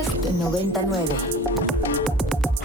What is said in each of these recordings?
Podcast 99.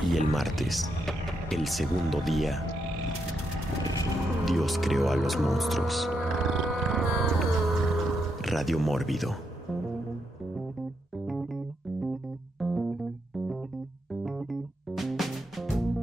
Y el martes, el segundo día, Dios creó a los monstruos. Radio Mórbido.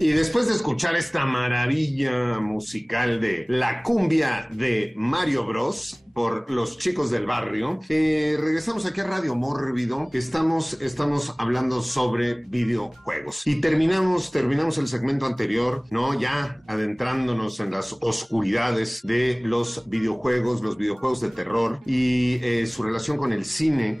Y después de escuchar esta maravilla musical de la cumbia de Mario Bros, por los chicos del barrio. Eh, regresamos aquí a Radio Mórbido, que estamos, estamos hablando sobre videojuegos. Y terminamos, terminamos el segmento anterior, ¿no? Ya adentrándonos en las oscuridades de los videojuegos, los videojuegos de terror y eh, su relación con el cine,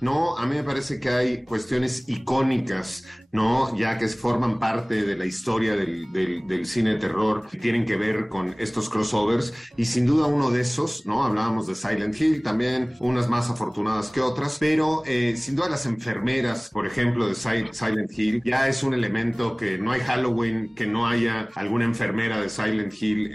¿no? A mí me parece que hay cuestiones icónicas, ¿no? Ya que forman parte de la historia del, del, cine de terror, tienen que ver con estos crossovers. Y sin duda uno de esos, ¿no? Hablábamos de Silent Hill, también unas más afortunadas que otras, pero eh, sin duda las enfermeras, por ejemplo, de Silent Hill, ya es un elemento que no hay Halloween, que no haya alguna enfermera de Silent Hill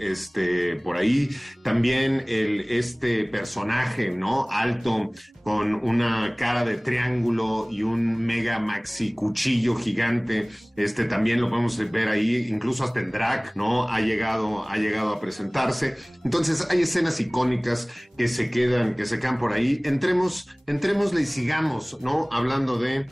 este, por ahí. También el, este personaje, ¿no? Alto, con una cara de triángulo y un mega maxi cuchillo gigante, este también lo podemos ver ahí, incluso hasta en drag, ¿no? Ha llegado, ha llegado a presentarse. Entonces hay escenas icónicas que se quedan, que se quedan por ahí. Entremos, entrémosle y sigamos, ¿no? Hablando de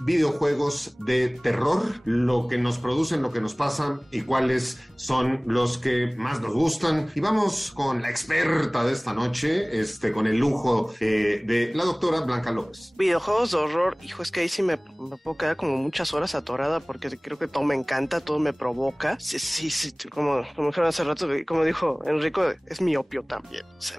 videojuegos de terror, lo que nos producen, lo que nos pasa y cuáles son los que más nos gustan. Y vamos con la experta de esta noche, este, con el lujo eh, de la doctora Blanca López. Videojuegos de horror, hijo, es que ahí sí me, puedo quedar como muchas horas atorada porque creo que todo me encanta, todo me provoca. Sí, sí, sí como, como dijeron hace rato, como dijo Enrico, es mi opio también. O sea,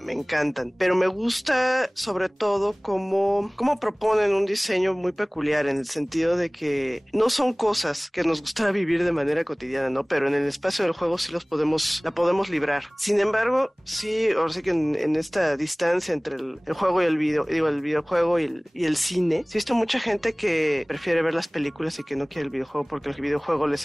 me encantan. Pero me gusta gusta sobre todo cómo, cómo proponen un diseño muy peculiar en el sentido de que no son cosas que nos gustaría vivir de manera cotidiana, ¿no? Pero en el espacio del juego sí los podemos, la podemos librar. Sin embargo, sí, ahora sí que en, en esta distancia entre el, el, juego y el video, digo, el videojuego y el, y el cine, sí visto mucha gente que prefiere ver las películas y que no quiere el videojuego porque el videojuego les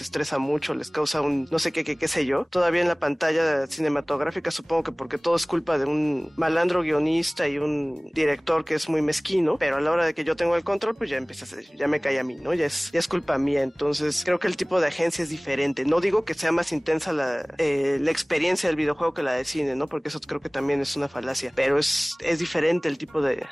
estresa mucho, les causa un no sé qué, qué, sé yo. Todavía en la pantalla cinematográfica supongo que porque todo es culpa de un malandro guionista y un director que es muy mezquino, pero a la hora de que yo tengo el control, pues ya empieza ya me cae a mí, ¿no? Ya es, ya es culpa mía. Entonces, creo que el tipo de agencia es diferente. No digo que sea más intensa la, eh, experiencia del videojuego que la de cine, ¿no? Porque eso creo que también es una falacia, pero es, es diferente el tipo de,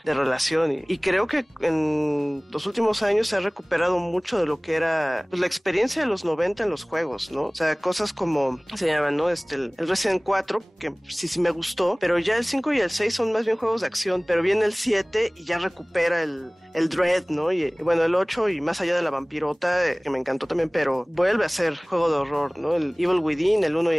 relación. Y, creo que en los últimos años se ha recuperado mucho de lo que era pues, la experiencia de los 90 en los juegos, ¿no? O sea, cosas como se llaman, ¿no? Este, el, el Resident 4, que sí, sí me gustó, pero ya el 5 y el 6 son más bien juegos de acción, pero viene el 7 y ya recupera el, el Dread, ¿no? Y bueno, el 8 y más allá de la vampirota, eh, que me encantó también, pero vuelve a ser juego de horror, ¿no? El Evil Within, el 1 y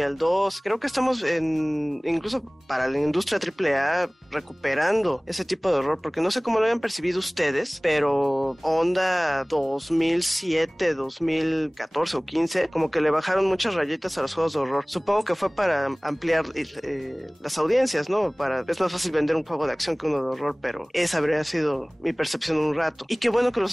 el 2. Creo que estamos en, incluso para la industria AAA, recuperando ese tipo de horror, porque no sé cómo lo habían percibido ustedes, pero onda 2007, 2014 o 15, como que le bajaron muchas rayitas a los juegos de horror. Supongo que fue para ampliar eh, las audiencias, ¿no? Para, es más fácil vender un juego de acción que uno de horror, pero esa habría sido mi percepción un rato. Y qué bueno que los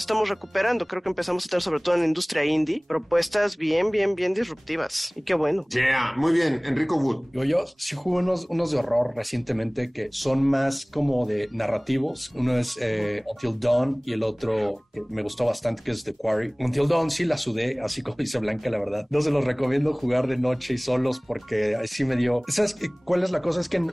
estamos recuperando. Creo que empezamos a tener, sobre todo en la industria indie, propuestas bien, bien, bien disruptivas. Y qué bueno. Yeah, muy bien. Enrico Wood. Yo, yo sí jugué unos, unos de horror recientemente que son más como de narrativos. Uno es eh, Until Dawn y el otro que me gustó bastante, que es The Quarry. Until Dawn sí la sudé, así como dice Blanca, la verdad. No se los recomiendo jugar de noche y solos porque así me dio. ¿Sabes cuál es la cosa? Es que en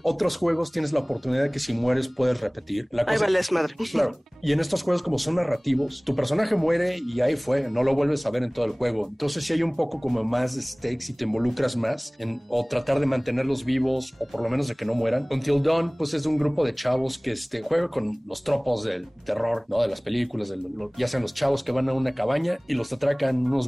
otros juegos tienes la oportunidad de que si mueres puedes repetir. La cosa, Ahí vale, madre. Claro. Y en estos juegos como son narrativos, tu personaje muere y ahí fue, no lo vuelves a ver en todo el juego. Entonces si hay un poco como más stakes y te involucras más en o tratar de mantenerlos vivos o por lo menos de que no mueran. Until Dawn pues es un grupo de chavos que este, juega con los tropos del terror, ¿no? De las películas, de lo, ya sean los chavos que van a una cabaña y los atracan unos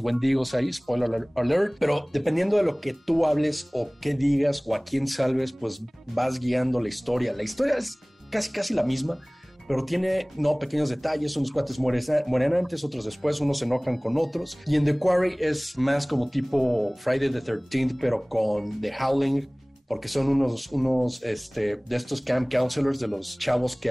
wendigos ahí, spoiler alert, pero dependiendo de lo que tú hables o qué digas o a quién salves, pues vas guiando la historia. La historia es casi casi la misma, pero tiene, no, pequeños detalles, unos cuates mueren, mueren antes, otros después, unos se enojan con otros. Y en The Quarry es más como tipo Friday the 13th, pero con The Howling, porque son unos, unos este, de estos camp counselors, de los chavos que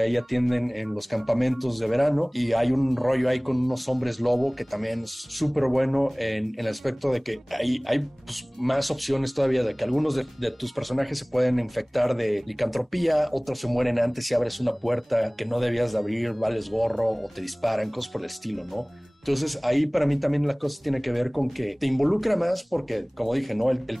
ahí atienden en los campamentos de verano. Y hay un rollo ahí con unos hombres lobo que también es súper bueno en, en, el aspecto de que hay, hay pues, más opciones todavía, de que algunos de, tus personajes se pueden infectar de licantropía, otros se mueren antes si abres una puerta que no debías de abrir, vales gorro o te disparan, cosas por el estilo, ¿no? Entonces ahí para mí también la cosa tiene que ver con que te involucra más porque, como dije, ¿no? El, el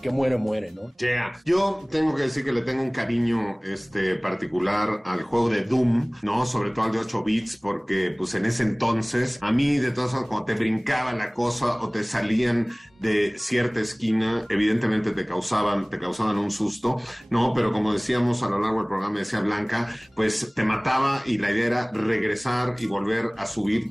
que muere, muere, ¿no? Yeah. Yo tengo que decir que le tengo un cariño este, particular al juego de Doom, ¿no? Sobre todo al de 8 bits, porque pues en ese entonces, a mí de todas formas, cuando te brincaba la cosa o te salían de cierta esquina, evidentemente te causaban, te causaban un susto, ¿no? Pero como decíamos a lo largo del programa, decía Blanca, pues te mataba y la idea era regresar y volver a subir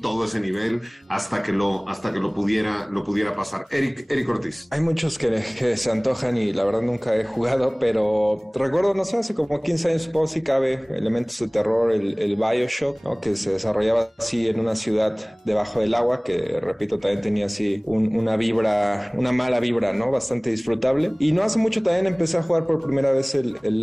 todo ese nivel hasta que lo, hasta que lo pudiera, lo pudiera pasar. Eric, Eric Ortiz. Hay muchos que, se antojan y la verdad nunca he jugado, pero recuerdo, no sé, hace como 15 años supongo si cabe elementos de terror, el, el Bioshock, ¿no? que se desarrollaba así en una ciudad debajo del agua, que repito, también tenía así un, una vibra, una mala vibra, ¿no? Bastante disfrutable. Y no hace mucho también empecé a jugar por primera vez el, el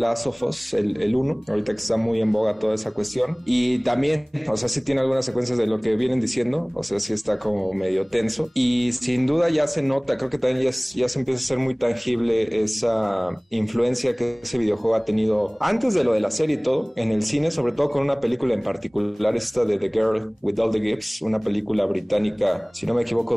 Last of Us, el, el 1, ahorita que está muy en boga toda esa cuestión. Y también, o sea, sí tiene algunas secuencias de lo que vienen diciendo, o sea, sí está como medio tenso. Y sin duda ya se nota, creo que también ya, ya se empieza a ser muy tangible esa influencia que ese videojuego ha tenido antes de lo de la serie y todo, en el cine, sobre todo con una película en particular, esta de The Girl with All the Gifts, una película británica, si no me equivoco,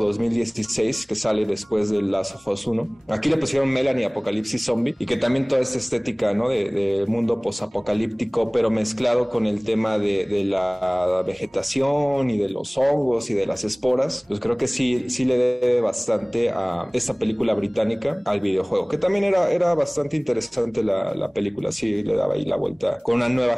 2016, que sale después de Last of Us 1. Aquí le pusieron Melanie Apocalipsis Zombie y que también toda esta estética, ¿no? De, de mundo posapocalíptico, pero mezclado con el tema de, de, la vegetación y de los hongos y de las esporas, pues creo que sí, sí le debe bastante a esta película británica al videojuego, que también era, era bastante interesante la, la película, sí le daba ahí la vuelta con una nueva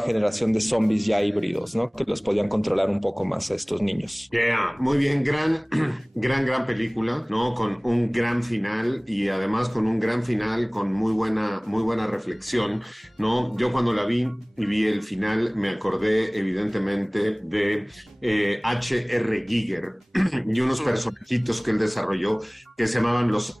generación de zombies ya híbridos, ¿no? Que los podían controlar un poco más a estos niños. Yeah, muy bien, gran, gran, gran película, ¿no? Con un gran final y además con un gran final con muy buena, muy buena reflexión, ¿no? Yo cuando la vi y vi el final me acordé evidentemente de eh, H.R. Giger y unos personajitos que él desarrolló que se llamaban los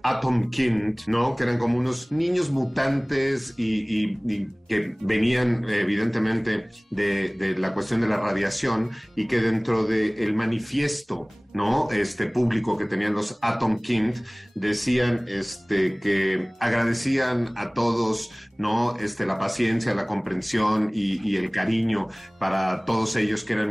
Atom Kind, ¿no? Que eran como unos niños mutantes y, y, y que venían evidentemente de, de, la cuestión de la radiación y que dentro del el manifiesto ¿no? Este público que tenían los Atom King decían este, que agradecían a todos, ¿no? Este, la paciencia, la comprensión y, y, el cariño para todos ellos que eran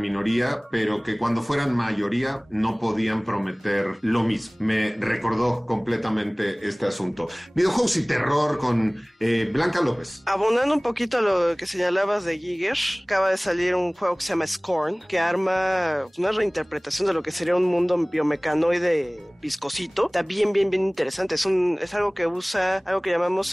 minoría, pero que cuando fueran mayoría no podían prometer lo mismo. Me recordó completamente este asunto. Videojuegos y terror con eh, Blanca López. Abonando un poquito a lo que señalabas de Giger, acaba de salir un juego que se llama Scorn, que arma una reinterpretación de lo que sería un mundo biomecanoide viscosito. Está bien, bien, bien interesante. Es, un, es algo que usa algo que llamamos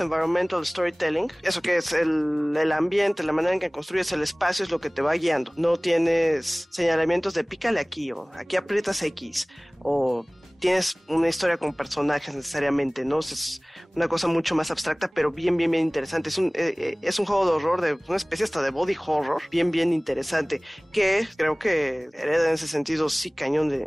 environmental storytelling. Eso que es el, el ambiente, la manera en que construyes el espacio es lo que te va guiando. No tienes señalamientos de pícale aquí o aquí aprietas X o tienes una historia con personajes necesariamente, ¿no? Es una cosa mucho más abstracta, pero bien, bien, bien interesante. Es un, eh, es un juego de horror, de una especie hasta de body horror, bien, bien interesante, que creo que hereda en ese sentido, sí, cañón de,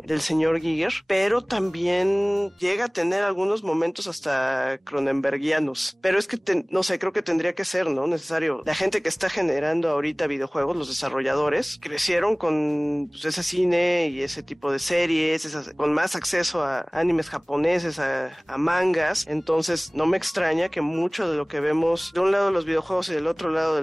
del señor Giger, pero también llega a tener algunos momentos hasta cronenbergianos. Pero es que, te, no sé, creo que tendría que ser, ¿no? Necesario. La gente que está generando ahorita videojuegos, los desarrolladores, crecieron con pues, ese cine y ese tipo de series, con más acceso a animes japoneses, a mangas, entonces no me extraña que mucho de lo que vemos de un lado de los videojuegos y del otro lado de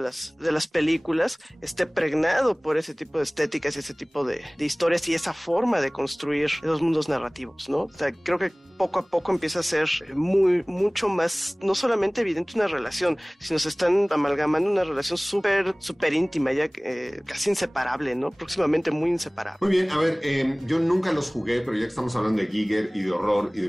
las, de las películas esté pregnado por ese tipo de estéticas y ese tipo de, de historias y esa forma de construir esos mundos narrativos, ¿no? O sea, creo que poco a poco empieza a ser muy, mucho más, no solamente evidente una relación, sino se están amalgamando una relación súper, súper íntima, ya eh, casi inseparable, ¿no? Próximamente muy inseparable. Muy bien, a ver, eh, yo nunca los jugué, pero ya que estamos hablando de Giger y de horror y de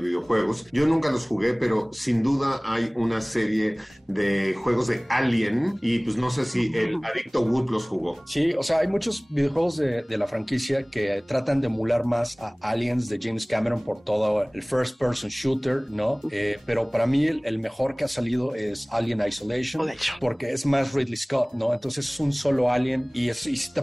videojuegos, yo nunca los jugué, pero sin duda hay una serie de juegos de Alien y pues no sé si el adicto Wood los jugó. Sí, o sea, hay muchos videojuegos de, de la franquicia que tratan de emular más a Aliens de James Cameron por todo el first person shooter, ¿no? Eh, pero para mí el, el, mejor que ha salido es Alien Isolation, porque es más Ridley Scott, ¿no? Entonces es un solo alien y, es, y te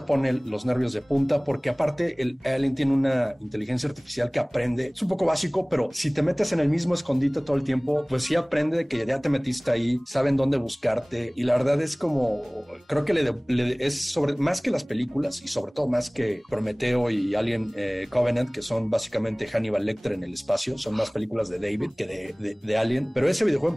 pone los nervios de punta, porque aparte el alien tiene una inteligencia artificial que aprende, es un poco básico, pero si te metes en el mismo escondite todo el tiempo, pues sí aprende que ya te metiste ahí, saben dónde buscarte y la verdad es como, creo que le, es sobre más que las películas y sobre todo más que Prometeo y Alien eh, Covenant, que son básicamente Hannibal Lecter en el espacio, son más películas de David que de, de, Alien, pero ese videojuego en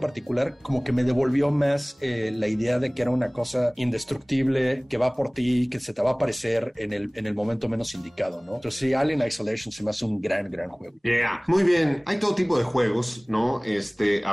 particular como que me devolvió más eh, la idea de que era una cosa indestructible, que va por ti, que se te va a aparecer en el, en el momento menos indicado, ¿no? Entonces sí, Alien Isolation se me hace un gran, gran juego. Yeah. Muy bien, hay todo tipo de juegos, ¿no? Este,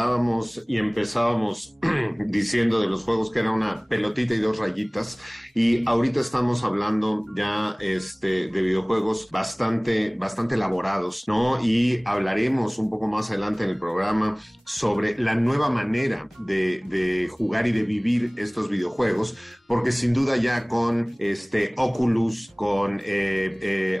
y empezábamos diciendo de los juegos que era una pelotita y dos rayitas. Y ahorita estamos hablando ya este, de videojuegos bastante, bastante elaborados, ¿no? Y hablaremos un poco más adelante en el programa sobre la nueva manera de, de jugar y de vivir estos videojuegos, porque sin duda ya con este Oculus, con eh, eh,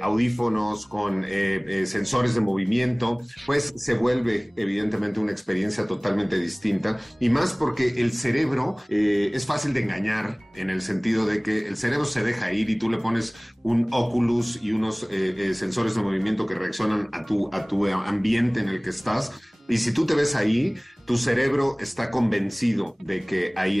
audífonos, con eh, sensores de movimiento, pues se vuelve evidentemente una experiencia totalmente distinta y más porque el cerebro es fácil de engañar en el sentido de que el cerebro se deja ir y tú le pones un Oculus y unos sensores de movimiento que reaccionan a tu, a tu ambiente en el que estás y si tú te ves ahí, tu cerebro está convencido de que ahí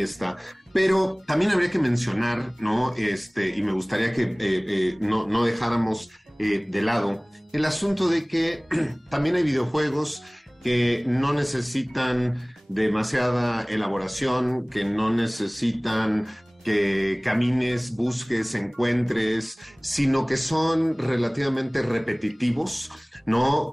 está. Pero también habría que mencionar, ¿no? Este, y me gustaría que eh, eh, no, dejáramos eh, de lado el asunto de que también hay videojuegos que no necesitan demasiada elaboración, que no necesitan que camines, busques, encuentres, sino que son relativamente repetitivos, ¿no?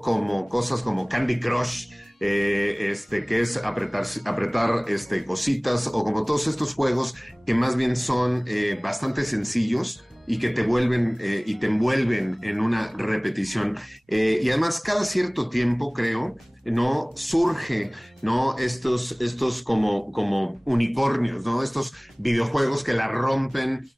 Como cosas como Candy Crush, eh, este, que es apretar, apretar este, cositas o como todos estos juegos que más bien son eh, bastante sencillos y que te vuelven eh, y te envuelven en una repetición. y además cada cierto tiempo, creo, no surge no estos estos como como unicornios no estos videojuegos que la rompen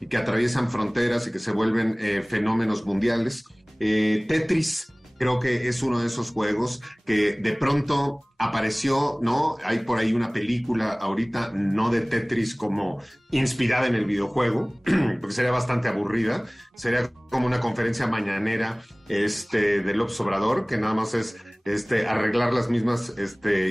y que atraviesan fronteras y que se vuelven fenómenos mundiales. Tetris Creo que es uno de esos juegos que de pronto apareció, ¿no? Hay por ahí una película ahorita, no de Tetris como inspirada en el videojuego, porque sería bastante aburrida. Sería como una conferencia mañanera este, del Obrador, que nada más es este, arreglar las mismas este,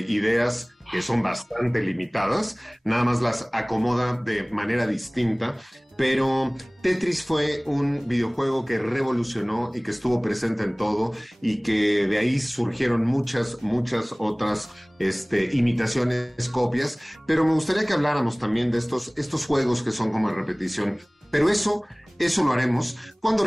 ideas que son bastante limitadas, nada más las acomoda de manera distinta, pero Tetris fue un videojuego que revolucionó y que estuvo presente en todo y que de ahí surgieron muchas, muchas otras este, imitaciones, copias, pero me gustaría que habláramos también de estos, estos juegos que son como repetición, pero eso eso lo haremos cuando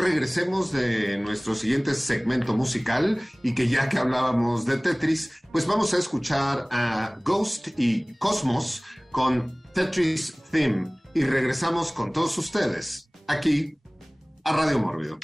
regresemos de nuestro siguiente segmento musical y que ya que hablábamos de Tetris, pues vamos a escuchar a Ghost y Cosmos con Tetris Theme y regresamos con todos ustedes aquí a Radio Mórbido.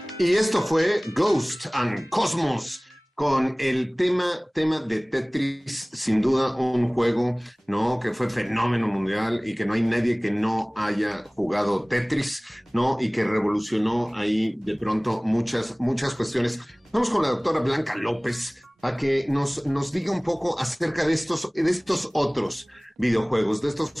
Y esto fue Ghost and Cosmos con el tema, tema de Tetris, sin duda un juego, ¿no? Que fue fenómeno mundial y que no hay nadie que no haya jugado Tetris, ¿no? Y que revolucionó ahí de pronto muchas, muchas cuestiones. Vamos con la doctora Blanca López a que nos, nos diga un poco acerca de estos, de estos otros videojuegos, de estos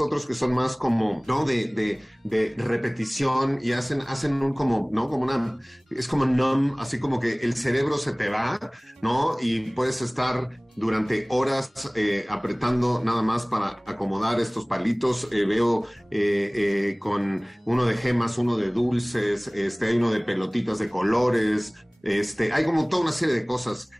otros que son más como, ¿no? De, de, repetición y hacen, hacen un como, ¿no? Como una, es como numb, así como que el cerebro se te va, ¿no? Y puedes estar durante horas eh, apretando nada más para acomodar estos palitos. Eh, veo eh, con uno de gemas, uno de dulces, este, hay uno de pelotitas de colores, este, hay como toda una serie de cosas.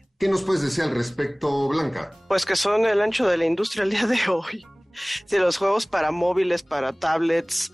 ¿Qué nos puedes decir al respecto, Blanca? Pues que son el ancho de la industria al día de hoy. Si los juegos para móviles, para tablets,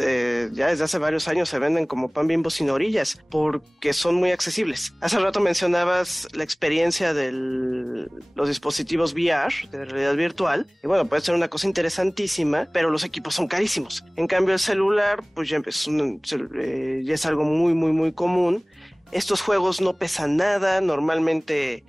eh, ya desde hace varios años se venden como pan bimbo sin orillas porque son muy accesibles. Hace rato mencionabas la experiencia de los dispositivos VR, de realidad virtual, y bueno, puede ser una cosa interesantísima, pero los equipos son carísimos. En cambio, el celular, pues es, eh, ya es algo muy, muy, muy común. Estos juegos no pesan nada, normalmente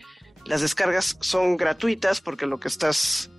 las descargas son gratuitas porque lo que estás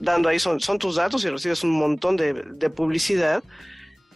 dando ahí son, son tus datos y recibes un montón de, de publicidad.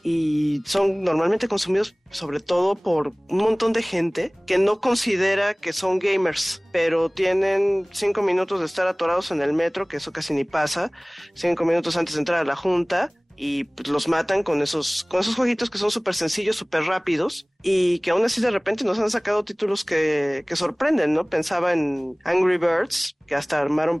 Y son normalmente consumidos sobre todo por un montón de gente que no considera que son gamers, pero tienen cinco minutos de estar atorados en el metro, que eso casi ni pasa, cinco minutos antes de entrar a la junta, y pues, los matan con esos, con esos jueguitos que son súper sencillos, súper rápidos y que aún así de repente nos han sacado títulos que, que sorprenden, ¿no? Pensaba en Angry Birds, que hasta armaron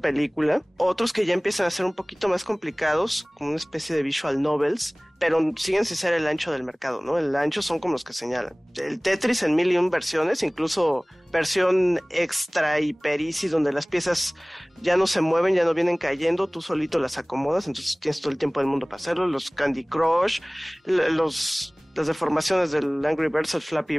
película, otros que ya empiezan a ser un poquito más complicados, como una especie de visual novels, pero siguen sin ser el ancho del mercado, ¿no? El ancho son como los que señalan. El Tetris en mil y un versiones, incluso versión extra hiper easy donde las piezas ya no se mueven, ya no vienen cayendo, tú solito las acomodas, entonces tienes todo el tiempo del mundo para hacerlo. Los Candy Crush, los las deformaciones del Angry Birds, el Flappy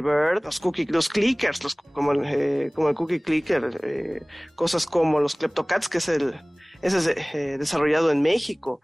Bird, los cookie, los clickers, los, como, el, eh, como el cookie clicker, eh, cosas como los Kleptocats, que es el ese es eh, desarrollado en México.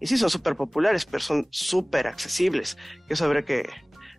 Y sí, son súper populares, pero son súper accesibles. Eso habría que,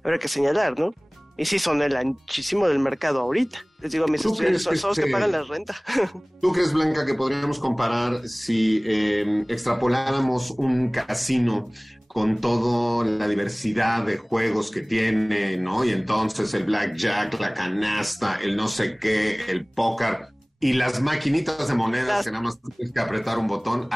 habría que señalar, ¿no? Y sí, son el anchísimo del mercado ahorita. Les digo a mis estudiantes, son los que pagan la renta. ¿Tú crees, Blanca, que podríamos comparar si eh, extrapoláramos un casino con toda la diversidad de juegos que tiene, ¿no? Y entonces el blackjack, la canasta, el no sé qué, el póker y las maquinitas de monedas Las- que nada más tienes que apretar un botón.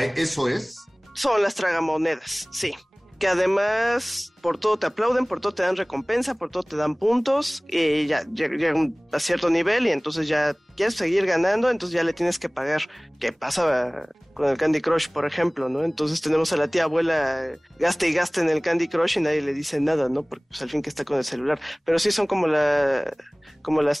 ¿Eso es? Son las tragamonedas, sí. Que además por todo te aplauden, por todo te dan recompensa, por todo te dan puntos y ya llega a cierto nivel y entonces ya quieres seguir ganando, entonces ya le tienes que pagar. ¿Qué pasa con el Candy Crush, por ejemplo, no? Entonces tenemos a la tía abuela gaste y gaste en el Candy Crush y nadie le dice nada, ¿no? Porque pues al fin que está con el celular. Pero sí son como la como las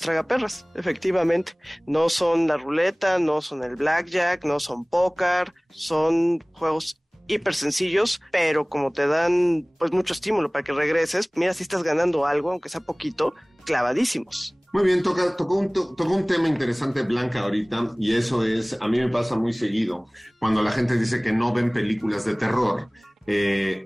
tragaperras, efectivamente. No son la ruleta, no son el blackjack, no son póker, son juegos hiper sencillos, pero como te dan pues mucho estímulo para que regreses, mira si estás ganando algo, aunque sea poquito, clavadísimos. Muy bien, toca, tocó, un, to- tocó un tema interesante Blanca ahorita y eso es, a mí me pasa muy seguido, cuando la gente dice que no ven películas de terror eh,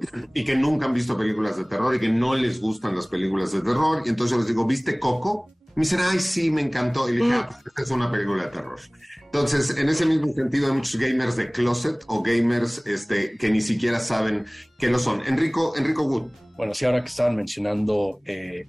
y que nunca han visto películas de terror y que no les gustan las películas de terror y entonces yo les digo, ¿viste Coco? Me dicen, ay, sí, me encantó. Y le dije, ah, pues esta es una película de terror. Entonces, en ese mismo sentido, hay muchos gamers de closet o gamers este, que ni siquiera saben qué lo son. Enrico, Enrico Wood. Bueno, sí, ahora que estaban mencionando eh,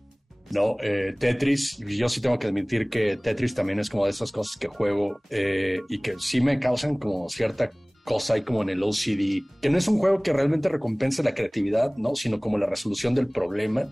no, eh, Tetris, yo sí tengo que admitir que Tetris también es como de esas cosas que juego eh, y que sí me causan como cierta cosa ahí como en el OCD, que no es un juego que realmente recompense la creatividad, ¿no? Sino como la resolución del problema.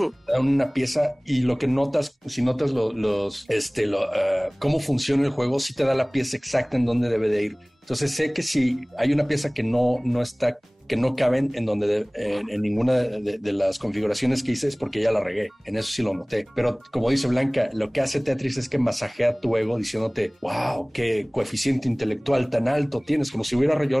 Dan una pieza y lo que notas, si notas lo- los, este, lo, ah, cómo funciona el juego, sí te da la pieza exacta en dónde debe de ir. Entonces sé que si hay una pieza que no, no está, que no caben en donde de- en, ninguna de, las configuraciones que hice es porque ya la regué. En eso sí lo noté. Pero como dice Blanca, lo que hace Tetris es que masajea tu ego diciéndote, wow, qué coeficiente intelectual tan alto tienes, como si hubiera yo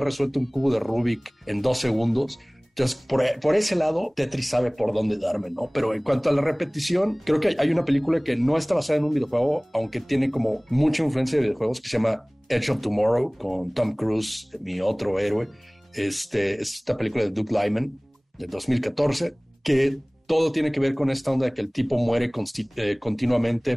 resuelto un cubo de Rubik en dos segundos. Entonces, por, por ese lado, Tetris sabe por dónde darme, ¿no? Pero en cuanto a la repetición, creo que hay una película que no está basada en un videojuego, aunque tiene como mucha influencia de videojuegos, que se llama Edge of Tomorrow, con Tom Cruise, mi otro héroe. Este, es esta película de Doug Lyman, de 2014, que todo tiene que ver con esta onda de que el tipo muere eh, continuamente,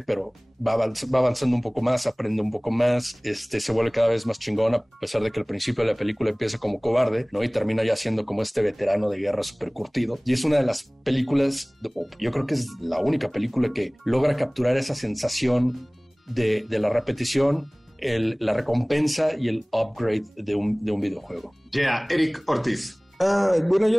pero va, avanz- va avanzando un poco más, aprende un poco más, este, se vuelve cada vez más chingón, a pesar de que al principio de la película empieza como cobarde. Y termina ya siendo como este veterano de guerra súper curtido. Y es una de las películas, yo creo que es la única película que logra capturar esa sensación de la repetición, el- la recompensa y el upgrade de un, de un videojuego. Yeah, Eric Ortiz. Ah, bueno, yo,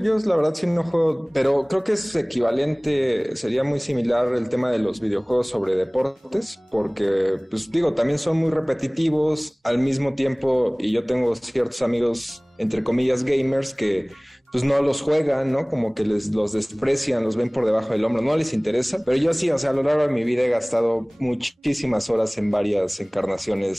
yo la verdad sí no juego, pero creo que es equivalente, sería muy similar el tema de los videojuegos sobre deportes, porque, pues digo, también son muy repetitivos al mismo tiempo, y yo tengo ciertos amigos, entre comillas, gamers, que pues no los juegan, ¿no? Como que les los desprecian, los ven por debajo del hombro, no les interesa. Pero yo sí, o sea, a lo largo de mi vida he gastado muchísimas horas en varias encarnaciones,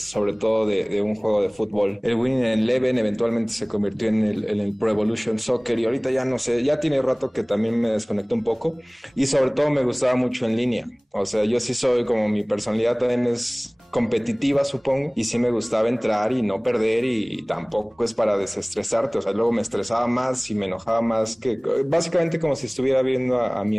sobre todo de, un juego de fútbol. El Winning Eleven eventualmente se convirtió en el, en el Pro Evolution Soccer y ahorita ya no sé, ya tiene rato que también me desconecté un poco y sobre todo me gustaba mucho en línea. O sea, yo sí soy como mi personalidad también es competitiva, supongo, y sí me gustaba entrar y no perder y, tampoco es para desestresarte, o sea, luego me estresaba más y me enojaba más, que básicamente como si estuviera viendo a, a mi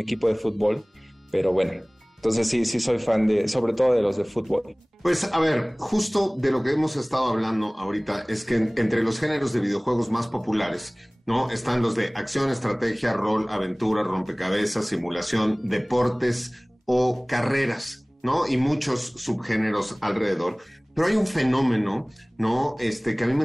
equipo de fútbol, pero bueno, entonces sí, sí soy fan de, sobre todo de los de fútbol. Pues a ver, justo de lo que hemos estado hablando ahorita es que en- entre los géneros de videojuegos más populares, ¿no? Están los de acción, estrategia, rol, aventura, rompecabezas, simulación, deportes o carreras, ¿no? Y muchos subgéneros alrededor. Pero hay un fenómeno, ¿no? Este, que a mí me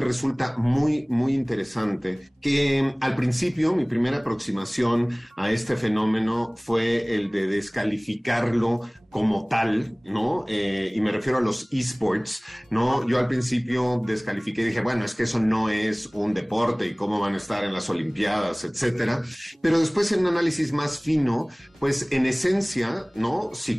resulta muy, muy interesante, que al principio mi primera aproximación a este fenómeno fue el de descalificarlo como tal, ¿no? Eh, y me refiero a los esports, ¿no? Yo al principio descalifiqué y dije, bueno, es que eso no es un deporte y cómo van a estar en las Olimpiadas, etcétera. Pero después en un análisis más fino, pues en esencia, ¿no? Si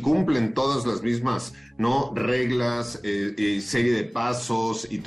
cumplen todas las mismas, ¿no? Reglas, eh, eh, serie de pasos y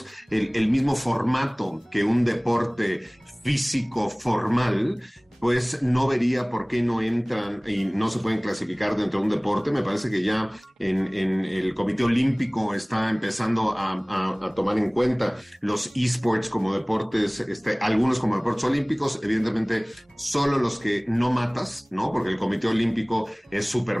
el mismo formato que un deporte físico formal, pues no vería por qué no entran y no se pueden clasificar dentro de un deporte. Me parece que ya en, el Comité Olímpico está empezando a, tomar en cuenta los esports como deportes, este, algunos como deportes olímpicos, evidentemente solo los que no matas, ¿no? Porque el Comité Olímpico es súper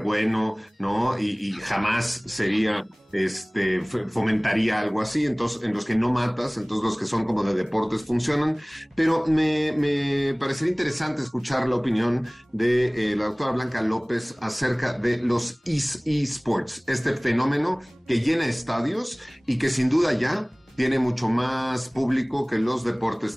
bueno, ¿no? y jamás sería este, fomentaría algo así, entonces en los que no matas, entonces los que son como de deportes funcionan, pero me, me parecería interesante escuchar la opinión de eh, la doctora Blanca López acerca de los esports, este fenómeno que llena estadios y que sin duda ya tiene mucho más público que los deportes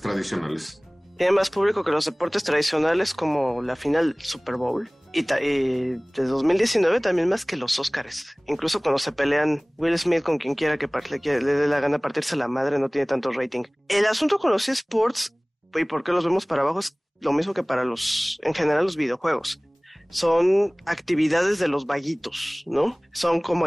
tradicionales. Tiene más público que los deportes tradicionales como la final Super Bowl y, de 2019 también más que los Oscars. Incluso cuando se pelean Will Smith con quien quiera que le, le dé la gana partirse la madre, no tiene tanto rating. El asunto con los esports, y por qué los vemos para abajo, es lo mismo que para los, en general, los videojuegos. Son actividades de los vaguitos, ¿no? Son como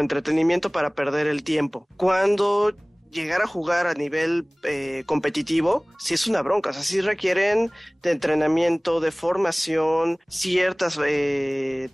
entretenimiento para perder el tiempo. Cuando llegar a jugar a nivel eh, competitivo, sí es una bronca, o sea, sí requieren de entrenamiento, de formación, ciertas eh,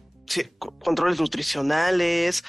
controles nutricionales,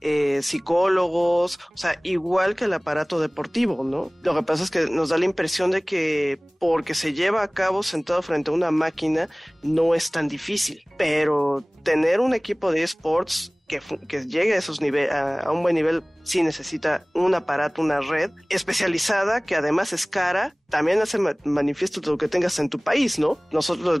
eh, psicólogos, o sea, igual que el aparato deportivo, ¿no? Lo que pasa es que nos da la impresión de que porque se lleva a cabo sentado frente a una máquina no es tan difícil, pero tener un equipo de esports que, llegue a esos niveles, a, un buen nivel, sí necesita un aparato, una red especializada que además es cara, también hace manifiesto de lo que tengas en tu país, ¿no? Nosotros,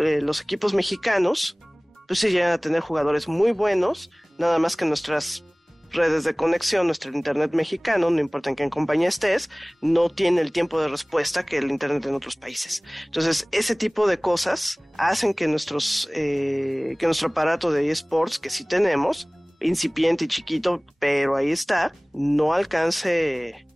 eh, los equipos mexicanos, pues sí llegan a tener jugadores muy buenos, nada más que nuestras redes de conexión, nuestro internet mexicano, no importa en qué compañía estés, no tiene el tiempo de respuesta que el internet en otros países. Entonces, ese tipo de cosas hacen que nuestros, eh, que nuestro aparato de esports, que sí tenemos, incipiente y chiquito, pero ahí está, no alcance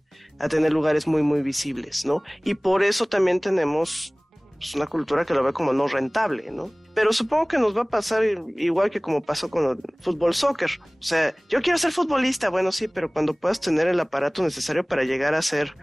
a tener lugares muy, muy visibles, ¿no? Y por eso también tenemos pues, una cultura que lo ve como no rentable, ¿no? Pero supongo que nos va a pasar igual que como pasó con el fútbol soccer. O sea, yo quiero ser futbolista, bueno, sí, pero cuando puedas tener el aparato necesario para llegar a ser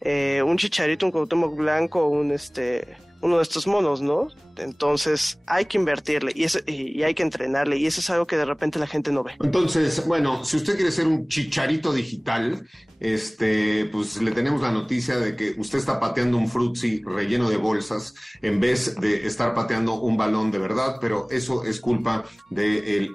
eh, un chicharito, un Cuauhtémoc blanco, un este uno de estos monos, ¿no? Entonces hay que invertirle y, y, hay que entrenarle y eso es algo que de repente la gente no ve. Entonces, bueno, si usted quiere ser un chicharito digital, este, pues le tenemos la noticia de que usted está pateando un frutzi relleno de bolsas en vez de estar pateando un balón de verdad, pero eso es culpa del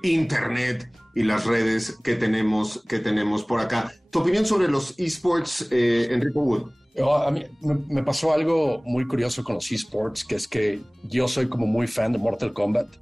internet y las redes que tenemos, que tenemos por acá. ¿Tu opinión sobre los esports, eh, Enrico Wood? A mí me, pasó algo muy curioso con los esports, que es que yo soy como muy fan de Mortal Kombat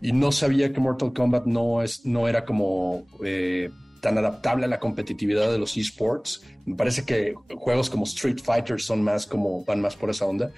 y no sabía que Mortal Kombat no, es, no era como eh, tan adaptable a la competitividad de los esports. Me parece que juegos como Street Fighter son más como, van más por esa onda.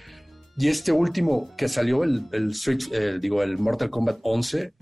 Y este último que salió, el, el Street, eh, digo, el Mortal Kombat 11,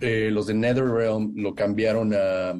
eh, los de NetherRealm lo cambiaron a,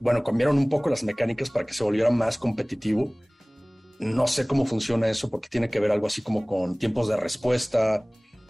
bueno, cambiaron un poco las mecánicas para que se volviera más competitivo no sé cómo funciona eso porque tiene que ver algo así como con tiempos de respuesta,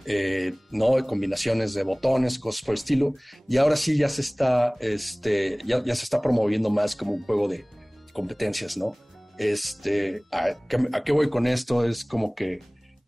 eh, ¿no? Combinaciones de botones, cosas por el estilo. Y ahora sí ya se está, este, ya, se está promoviendo más como un juego de competencias, ¿no? Este, ¿a, qué, voy con esto? Es como que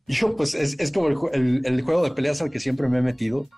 yo, pues, es, como el, juego de peleas al que siempre me he metido.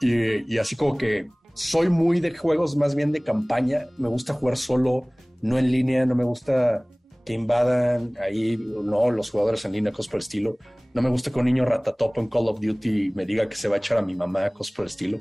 Y, y así como que soy muy de juegos más bien de campaña. Me gusta jugar solo, no en línea, no me gusta que invadan ahí, no, los jugadores en línea, cosas por el estilo. No me gusta que un niño ratatopo en Call of Duty me diga que se va a echar a mi mamá, cosas por el estilo.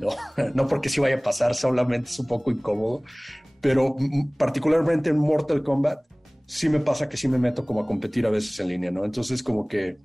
No, no porque sí vaya a pasar, solamente es un poco incómodo. Pero particularmente en Mortal Kombat, sí me pasa que sí me meto como a competir a veces en línea, ¿no? Entonces como que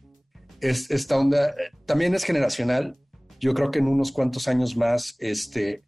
es, esta onda eh, también es generacional. Yo creo que en unos cuantos años más, este,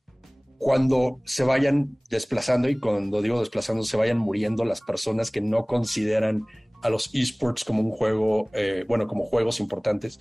cuando se vayan desplazando, y cuando digo desplazando, se vayan muriendo las personas que no consideran a los esports como un juego, eh, bueno, como juegos importantes,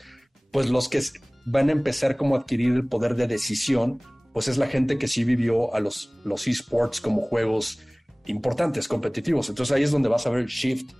pues los que van a empezar como a adquirir el poder de decisión, pues es la gente que sí vivió a los, los esports como juegos importantes, competitivos. Entonces ahí es donde vas a ver el shift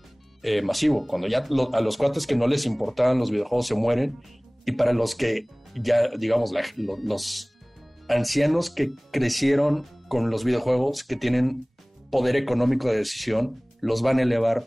eh, masivo, cuando ya a los cuates que no les importaban los videojuegos se mueren y para los que ya, digamos, los ancianos que crecieron con los videojuegos, que tienen poder económico de decisión, los van a elevar,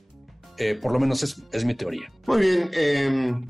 eh, por lo menos es, es, mi teoría. Muy bien, em,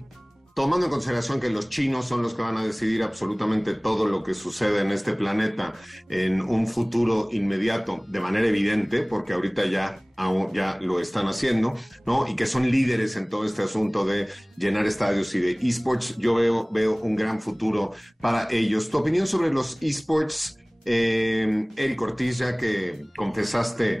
tomando en consideración que los chinos son los que van a decidir absolutamente todo lo que sucede en este planeta en un futuro inmediato, de manera evidente, porque ahorita ya, ya lo están haciendo, ¿no? Y que son líderes en todo este asunto de llenar estadios y de esports, yo veo, veo un gran futuro para ellos. ¿Tu opinión sobre los esports? Eh, Eric Ortiz, ya que confesaste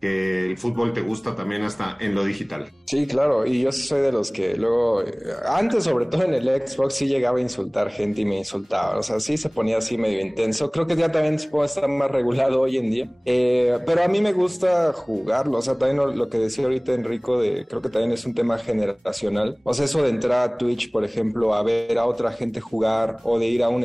que el fútbol te gusta también hasta en lo digital. Sí, claro, y yo soy de los que luego, eh, antes sobre todo en el Xbox sí llegaba a insultar gente y me insultaba, o sea, sí se ponía así medio intenso, creo que ya también puede estar más regulado hoy en día, eh, pero a mí me gusta jugarlo, o sea, también lo, que decía ahorita Enrico, de, creo que también es un tema generacional, o sea, eso de entrar a Twitch, por ejemplo, a ver a otra gente jugar, o de ir a un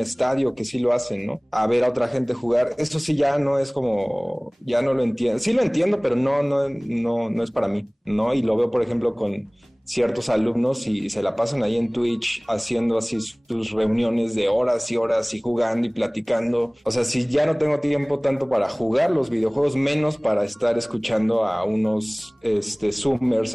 estadio, que sí lo hacen, ¿no? A ver a otra gente jugar, eso sí ya no es como, ya no lo entiendo, sí lo entiendo, pero no, no, no, no es para mí, ¿no? Y lo veo, por ejemplo, con ciertos alumnos y, se la pasan ahí en Twitch haciendo así sus reuniones de horas y horas y jugando y platicando. O sea, si ya no tengo tiempo tanto para jugar los videojuegos, menos para estar escuchando a unos este, Zoomers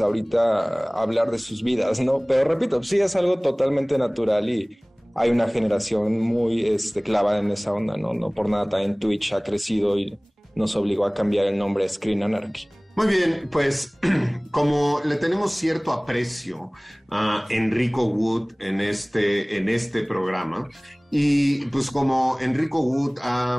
ahorita hablar de sus vidas, ¿no? Pero repito, sí es algo totalmente natural y hay una generación muy este, clavada en esa onda, ¿no? No por nada también Twitch ha crecido y nos obligó a cambiar el nombre a Screen Anarchy. Muy bien, pues como le tenemos cierto aprecio a Enrico Wood en este, en este programa, y pues como Enrico Wood ha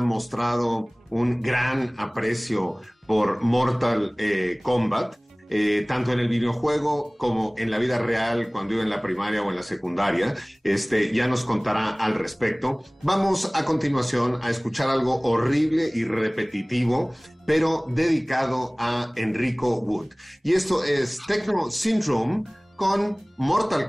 mostrado un gran aprecio por Mortal eh, Kombat, eh, tanto en el videojuego como en la vida real, cuando iba en la primaria o en la secundaria. Este, ya nos contará al respecto. Vamos a continuación a escuchar algo horrible y repetitivo, pero dedicado a Enrico Wood. Y esto es Techno Syndrome con Mortal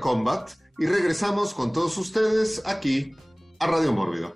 Kombat. Y regresamos con todos ustedes aquí a Radio Mórbido.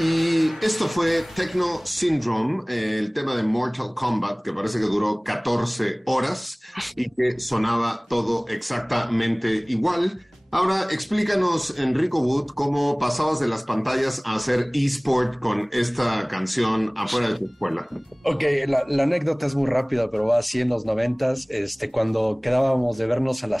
Y esto fue Techno Syndrome, el tema de Mortal Kombat, que parece que duró 14 horas y que sonaba todo exactamente igual. Ahora, explícanos, Enrico Wood, cómo pasabas de las pantallas a hacer eSport con esta canción afuera de tu escuela. Ok, la, anécdota es muy rápida, pero va así en los noventas, este, cuando quedábamos de vernos a la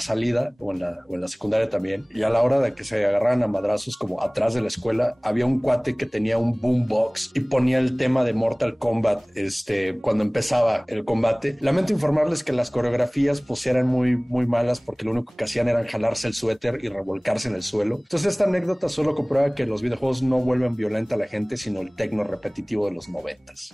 salida, o en la, o en la secundaria también, y a la hora de que se agarraran a madrazos como atrás de la escuela, había un cuate que tenía un boombox y ponía el tema de Mortal Kombat este, cuando empezaba el combate. Lamento informarles que las coreografías pues eran muy, muy malas porque lo único que hacían era jalarse el suéter y revolcarse en el suelo. Entonces esta anécdota solo comprueba que los videojuegos no vuelven violenta a la gente, sino el tecno repetitivo de los noventas.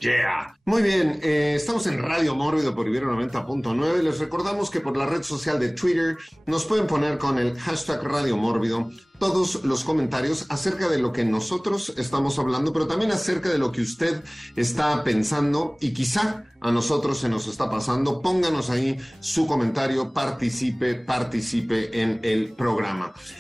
Yeah. Muy bien, eh, estamos en Radio Mórbido por Ibero 90.9. Les recordamos que por la red social de Twitter nos pueden poner con el hashtag Radio Mórbido todos los comentarios acerca de lo que nosotros estamos hablando, pero también acerca de lo que usted está pensando y quizá a nosotros se nos está pasando. Pónganos ahí su comentario, participe, participe en el programa.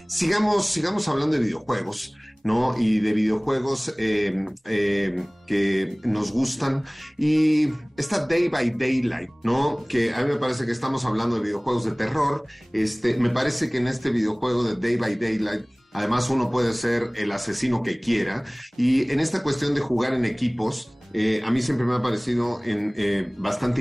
Sigamos, sigamos hablando de videojuegos. ¿No? Y de videojuegos eh, eh, que nos gustan. Y esta Day by Daylight, ¿no? Que a mí me parece que estamos hablando de videojuegos de terror. Este, me parece que en este videojuego de Day by Daylight Además, uno puede ser el asesino que quiera. Y en esta cuestión de jugar en equipos, eh, a mí siempre me ha parecido eh, bastante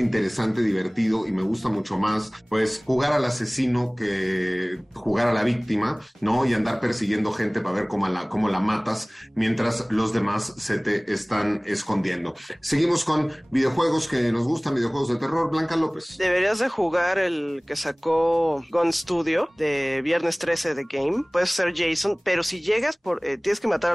interesante, divertido y me gusta mucho más, pues jugar al asesino que jugar a la víctima, ¿no? Y andar persiguiendo gente para ver cómo la, cómo la matas mientras los demás se te están escondiendo. Seguimos con videojuegos que nos gustan, videojuegos de terror. Blanca López. Deberías de jugar el que sacó Gun Studio de viernes 13 de Game. Puedes ser Jason, pero si llegas por, eh, tienes que matar a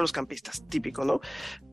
los campistas, típico, ¿no?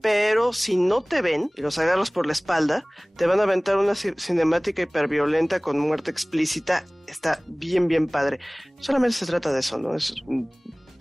Pero si no te ven y los agarras por la espalda, te van a aventar una cinemática hiperviolenta con muerte explícita. Está bien, bien padre. Solamente se trata de eso, ¿no? Es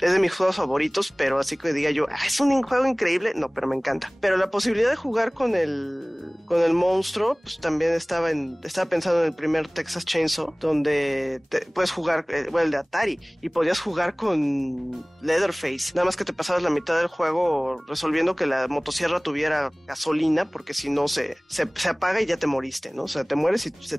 es de mis juegos favoritos, pero así que diga yo, ah, es un juego increíble, no, pero me encanta. Pero la posibilidad de jugar con el con el monstruo, pues también estaba en estaba pensando en el primer Texas Chainsaw, donde puedes jugar, eh, bueno, el de Atari, y podías jugar con Leatherface, nada más que te pasabas la mitad del juego resolviendo que la motosierra tuviera gasolina, porque si no se, se, apaga y ya te moriste, ¿no? O sea, te mueres y se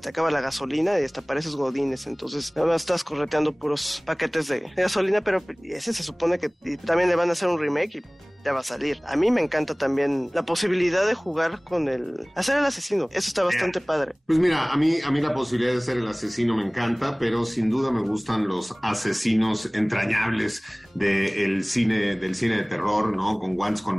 te acaba la gasolina y hasta pareces godines, entonces nada más estás correteando puros paquetes de gasolina, pero ese se supone que también le van a hacer un remake y ya va a salir. A mí me encanta también la posibilidad de jugar con el hacer el asesino. Eso está bastante padre. Pues mira, a mí a mí la posibilidad de ser el asesino me encanta, pero sin duda me gustan los asesinos entrañables del cine del cine de terror, ¿no? Con guantes, con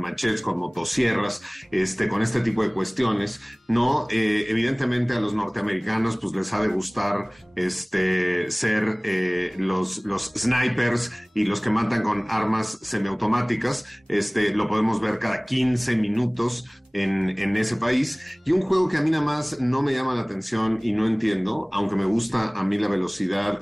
machetes, con motosierras, este con este tipo de cuestiones, ¿no? Eh, evidentemente a los norteamericanos pues les ha de gustar este ser eh, los los snipers y los que matan con armas semiautomáticas, este este, lo podemos ver cada 15 minutos en, ese país. Y un juego que a mí nada más no me llama la atención y no entiendo, aunque me gusta a mí la velocidad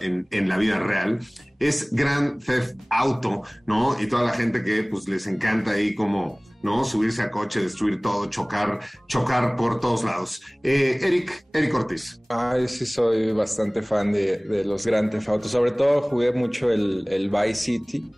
en, la vida real, es Grand Theft Auto, ¿no? Y toda la gente que pues les encanta ahí como... ¿no? Subirse a coche, destruir todo, chocar, chocar por todos lados. Eh, Eric, Eric Ortiz. Ay, sí, soy bastante fan de, los Grand Theft Auto. Sobre todo jugué mucho el, el Vice City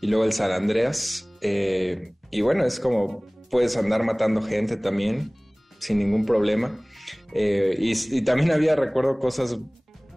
y luego el San Andreas. Eh, y bueno, es como puedes andar matando gente también sin ningún problema. Eh, y, también había, recuerdo, cosas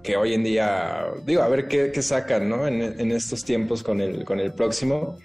que hoy en día, digo, a ver qué, sacan, ¿no? En, en, estos tiempos con el, con el próximo.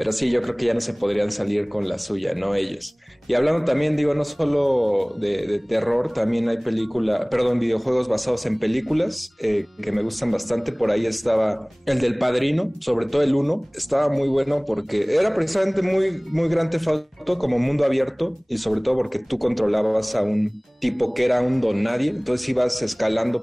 Pero sí, yo creo que ya no se podrían salir con la suya, ¿no? Ellos. Y hablando también, digo, no solo de, terror, también hay películas, perdón, videojuegos basados en películas eh, que me gustan bastante. Por ahí estaba el del Padrino, sobre todo el 1, estaba muy bueno porque era precisamente muy, muy gran tefauto como mundo abierto y sobre todo porque tú controlabas a un tipo que era un don nadie, entonces ibas escalando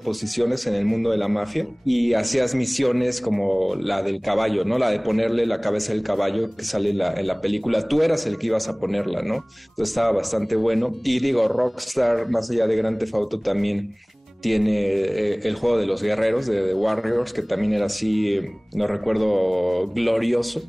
posiciones en el mundo de la mafia y hacías misiones como la del caballo, ¿no? La de ponerle la cabeza del caballo que sale la, en la película, tú eras el que ibas a ponerla, ¿no? estaba bastante bueno. Y digo, Rockstar, más allá de Grand Theft también tiene eh, el juego de los guerreros, de The Warriors, que también era así, no recuerdo, glorioso.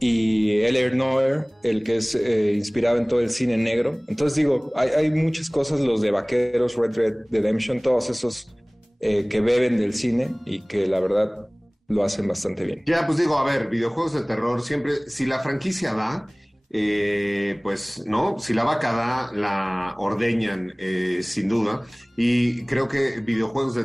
Y El Noir, el que es eh, inspirado en todo el cine negro. Entonces digo, hay, muchas cosas, los de Vaqueros, Red Red Redemption, todos esos eh, que beben del cine y que la verdad lo hacen bastante bien. Ya, pues digo, a ver, videojuegos de terror, siempre, si la franquicia va, eh, pues no, si la vaca da, la ordeñan eh, sin duda. Y creo que videojuegos de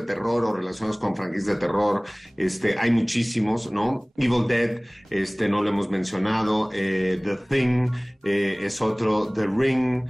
terror o relacionados con franquicias de terror, este, hay muchísimos, ¿no? Evil Dead, este, no lo hemos mencionado. Eh, The Thing es otro. The Ring,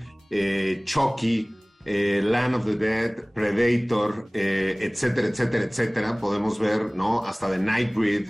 Chucky. Land of the Dead, Predator, etcétera, etcétera, etcétera. Podemos ver, ¿no? Hasta The Nightbreed.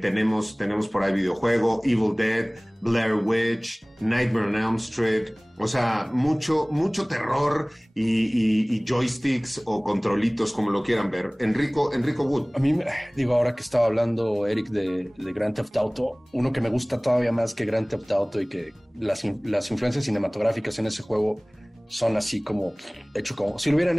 tenemos, tenemos por ahí videojuego, Evil Dead, Blair Witch, Nightmare on Elm Street, o sea, mucho, mucho terror y, joysticks o controlitos, como lo quieran ver. Enrico, Enrico Wood. A mí, digo, ahora que estaba hablando Eric de, de Grand Theft Auto, uno que me gusta todavía más que Grand Theft Auto y que las, las influencias cinematográficas en ese juego son así como hecho como si lo hubieran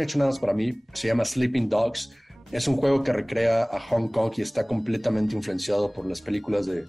hecho nada más para mí, se llama Sleeping Dogs. Es un juego que recrea a Hong Kong y está completamente influenciado por las películas de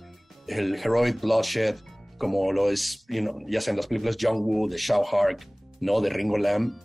el Heroic Bloodshed, como lo es, ya sea en las películas John Woo, de Shao Hark, ¿no? De Ringo Lam.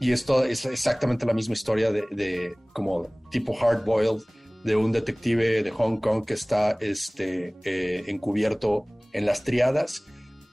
Y esto es exactamente la misma historia de, como tipo hard boiled de un detective de Hong Kong que está este, eh, encubierto en las triadas.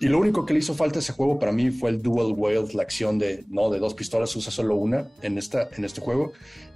Y lo único que le hizo falta a ese juego para mí fue el dual wield, la acción de, no, de dos pistolas, usa solo una en, esta, en este juego.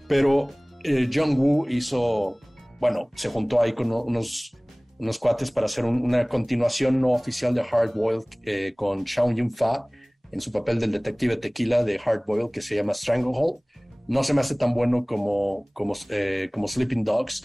Pero eh, John Woo hizo, bueno, se juntó ahí con unos unos cuates para hacer una continuación no oficial de Hard Boiled eh, con Shaun Yun Fa en su papel del detective tequila de Hard Boiled que se llama Stranglehold. No se me hace tan bueno como, como, eh, como Sleeping Dogs,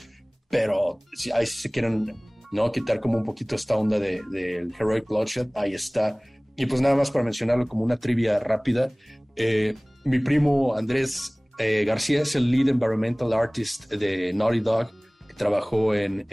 pero si, ahí si se quieren ¿no? quitar como un poquito esta onda del de, Heroic Bloodshed, ahí está. Y pues nada más para mencionarlo como una trivia rápida, eh, mi primo Andrés García es el lead environmental artist de Naughty Dog trabajó en,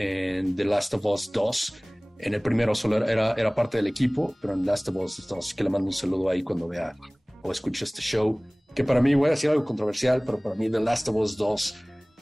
The Last of Us 2 En el primero solo era, era parte del equipo, pero en Last of Us 2 que le mando un saludo ahí cuando vea o escuche este show. Que para mí, voy a decir algo controversial, pero para mí The Last of Us 2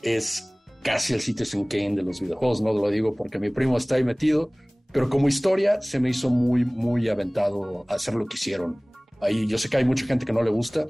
es casi el Citizen Kane de los videojuegos. No lo digo porque mi primo está ahí metido, pero como historia se me hizo muy, muy aventado hacer lo que hicieron. Ahí yo sé que hay mucha gente que no le gusta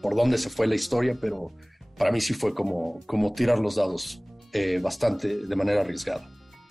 por dónde se fue la historia, pero para mí sí fue como, como tirar los dados eh, bastante de manera arriesgada.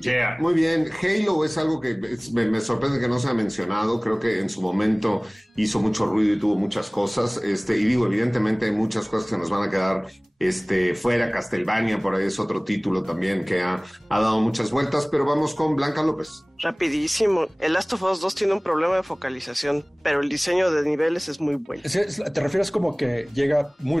Yeah. Muy bien, Halo es algo que me, me, sorprende que no se ha mencionado, creo que en su momento hizo mucho ruido y tuvo muchas cosas, este, y digo, evidentemente hay muchas cosas que nos van a quedar este, fuera, Castlevania, por ahí es otro título también que ha, ha dado muchas vueltas, pero vamos con Blanca López. Rapidísimo, el Last of Us 2 tiene un problema de focalización, pero el diseño de niveles es muy bueno. ¿Te refieres como que llega muy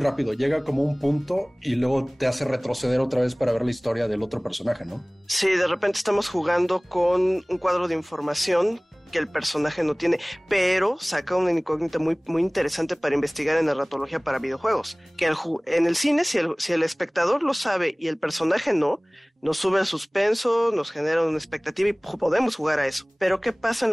rápido, llega como un punto y luego te hace retroceder otra vez para ver la historia del otro personaje, ¿no? Sí, de repente estamos jugando con un cuadro de información que el personaje no tiene, pero saca una incógnita muy, muy interesante para investigar en narratología para videojuegos. Que en el cine, si el, si el espectador lo sabe y el personaje no, nos sube el suspenso, nos genera una expectativa y podemos jugar a eso. Pero ¿qué pasa en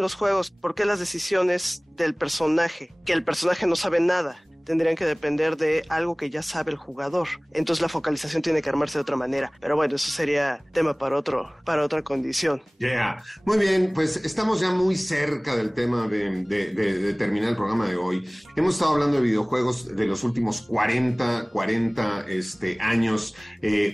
los juegos? ¿Por qué las decisiones del personaje? Que el personaje no sabe nada tendrían que depender de algo que ya sabe el jugador. Entonces la focalización tiene que armarse de otra manera. Pero bueno, eso sería tema para otro, para otra condición. Yeah. Muy bien, pues estamos ya muy cerca del tema de, de, terminar el programa de hoy. Hemos estado hablando de videojuegos de los últimos 40, 40 este, años, eh,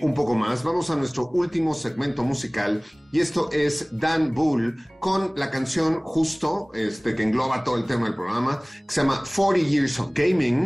un poco más. Vamos a nuestro último segmento musical y esto es Dan Bull con la canción justo, este, que engloba todo el tema del programa, que se llama 40 Years of Gaming.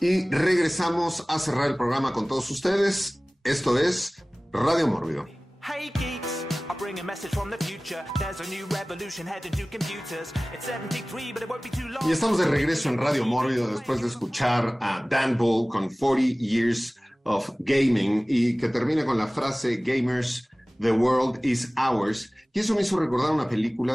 Y regresamos a cerrar el programa con todos ustedes. Esto es Radio Mórbido. Hey geeks, I bring a message from the future. There's a new revolution heading to computers. It's 73, but it won't be too long. Y estamos de regreso en Radio Mórbido después de escuchar a Dan Bull con 40 Years of Gaming y que termina con la frase Gamers The World is Ours. Y eso me hizo recordar una película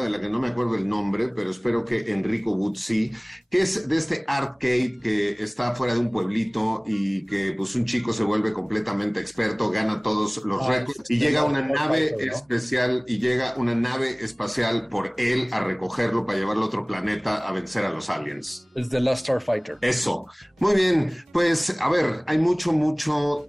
de la que no me acuerdo el nombre, pero espero que Enrico Wood sí, que es de este arcade que está fuera de un pueblito y que pues un chico se vuelve completamente experto, gana todos los ah, récords y llega una nave especial y llega una nave espacial por él a recogerlo para llevarlo a otro planeta a vencer a los aliens. Es The Last Starfighter. Eso. Muy bien, pues a ver, hay mucho, mucho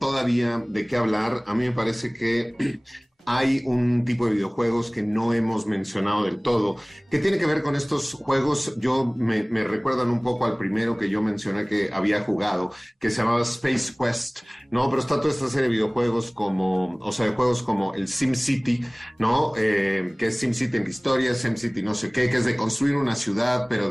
todavía de qué hablar. A mí me parece que hay un tipo de videojuegos que no hemos mencionado del todo, que tiene que ver con estos juegos, yo me, recuerdan un poco al primero que yo mencioné que había jugado, que se llamaba Space Quest, ¿no? Pero está toda esta serie de videojuegos como, o sea, de juegos como el Sim City, ¿no? Eh, que es Sim City en historia, Sim City no sé qué, que es de construir una ciudad, pero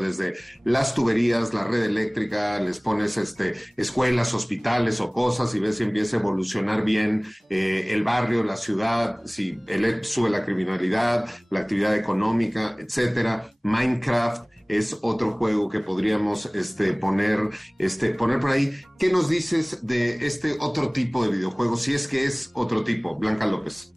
desde las tuberías, la red eléctrica, les pones este, escuelas, hospitales o cosas y ves si empieza a evolucionar bien eh, el barrio, la ciudad, si sube la criminalidad, la actividad económica, etcétera. Minecraft es otro juego que podríamos este, poner, este, poner por ahí. ¿Qué nos dices de este otro tipo de videojuegos? Si es que es otro tipo, Blanca López.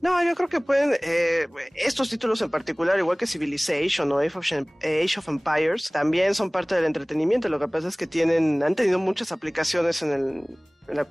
No, yo creo que pueden, eh, estos títulos en particular, igual que Civilization o Age of, Empires, también son parte del entretenimiento. Lo que pasa es que tienen, han tenido muchas aplicaciones en el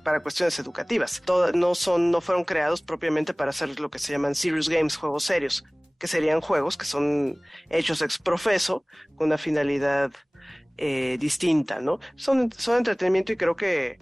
para cuestiones educativas. no, son, no fueron creados propiamente para hacer lo que se llaman serious games, juegos serios, que serían juegos que son hechos ex profeso con una finalidad eh, distinta, ¿no? Son, son entretenimiento y creo que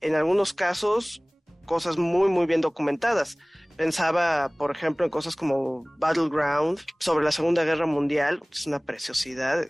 en algunos casos cosas muy, muy bien documentadas. Pensaba, por ejemplo, en cosas como Battleground sobre la Segunda Guerra Mundial, es una preciosidad,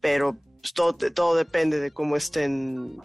pero pues, todo, todo depende de cómo estén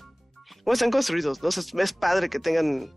cómo están construidos, ¿no? es padre que tengan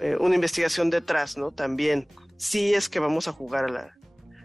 eh, una investigación detrás, ¿no? También, si es que vamos a jugar a la,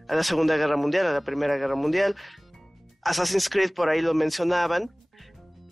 a la Segunda Guerra Mundial, a la Primera Guerra Mundial. Assassin's Creed por ahí lo mencionaban.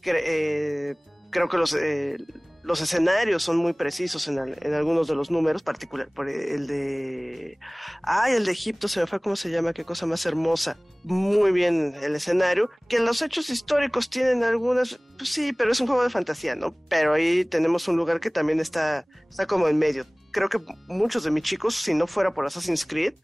Eh, creo que los, eh, los escenarios son muy precisos en, en, algunos de los números, particular por el de... Ay, el de Egipto se me fue, ¿cómo se llama? Qué cosa más hermosa. Muy bien el escenario, que los hechos históricos tienen algunas, pues sí, pero es un juego de fantasía, ¿no? Pero ahí tenemos un lugar que también está, está como en medio. Creo que muchos de mis chicos, si no fuera por Assassin's Creed,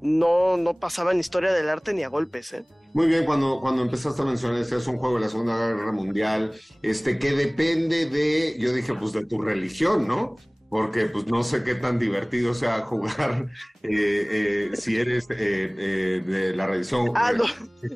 no, no pasaban historia del arte ni a golpes, ¿eh? Muy bien, cuando, cuando empezaste a mencionar, este es un juego de la Segunda Guerra Mundial, este, que depende de, yo dije, pues de tu religión, ¿no? Porque pues no sé qué tan divertido sea jugar eh, eh, si eres eh, de la religión ah, no.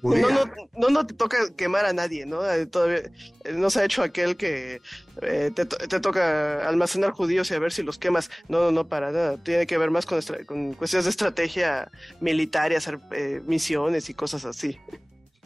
No, no, no, te toca quemar a nadie, ¿no? Todavía no se ha hecho aquel que te, te, toca almacenar judíos y a ver si los quemas. No, no, no, para nada. Tiene que ver más con, con cuestiones de estrategia militar y hacer misiones y cosas así.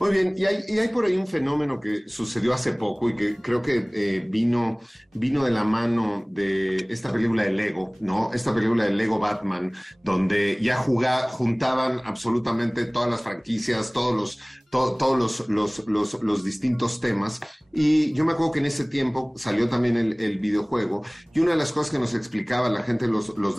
Muy bien, y hay, y hay, por ahí un fenómeno que sucedió hace poco y que creo que eh, vino, vino de la mano de esta película de Lego, ¿no? Esta película de Lego Batman, donde ya juntaban absolutamente todas las franquicias, todos los todos los, los, los, los, distintos temas. Y yo me acuerdo que en ese tiempo salió también el, el, videojuego y una de las cosas que nos explicaba la gente, los, los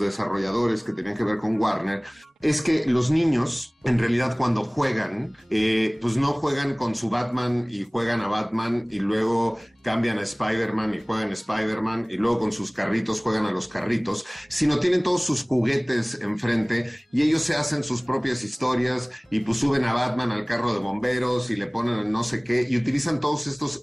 desarrolladores que tenían que ver con Warner, es que los niños, en realidad, cuando juegan, eh, pues no juegan con su Batman y juegan a Batman y luego cambian a Spider-Man y juegan a Spider-Man y luego con sus carritos juegan a los carritos, sino tienen todos sus juguetes enfrente y ellos se hacen sus propias historias y pues suben a Batman al carro de bomberos y le ponen no sé qué y utilizan todos estos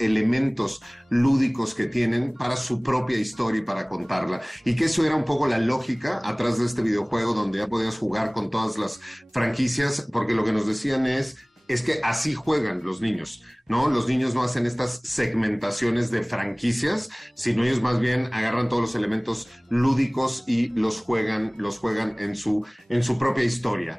elementos lúdicos que tienen para su propia historia y para contarla. Y que eso era un poco la lógica atrás de este videojuego donde ya podías jugar con todas las franquicias, porque lo que nos decían es es que así juegan los niños, ¿no? Los niños no hacen estas segmentaciones de franquicias, sino ellos más bien agarran todos los elementos lúdicos y los juegan, los juegan en su, en su propia historia.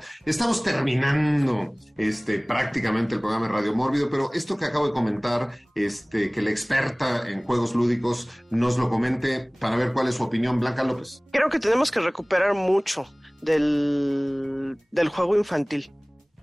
Estamos terminando este, prácticamente el programa de Radio Mórbido, pero esto que acabo de comentar, este, que la experta en juegos lúdicos nos lo comente para ver cuál es su opinión, Blanca López. Creo que tenemos que recuperar mucho del, del juego infantil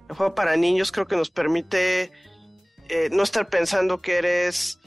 el juego para niños creo que nos permite eh, no estar pensando que eres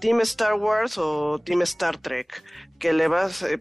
Team Star Wars o Team Star Trek, que le vas, eh,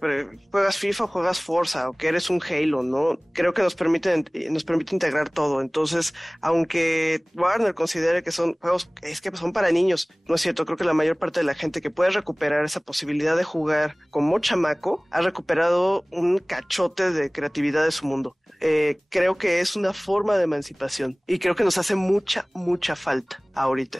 juegas FIFA o juegas Forza o que eres un Halo, ¿no? Creo que nos permite, nos permite integrar todo. Entonces, aunque Warner considere que son juegos, es que son para niños, no es cierto. Creo que la mayor parte de la gente que puede recuperar esa posibilidad de jugar como chamaco ha recuperado un cachote de creatividad de su mundo. Eh, creo que es una forma de emancipación y creo que nos hace mucha, mucha falta ahorita.